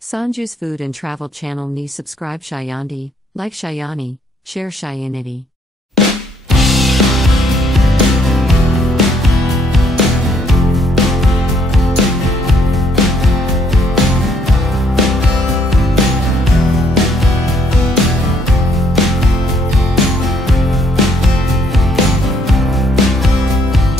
Sanju's Food and Travel Channel ni subscribe Shayandi, like Shayani, share Shayanity.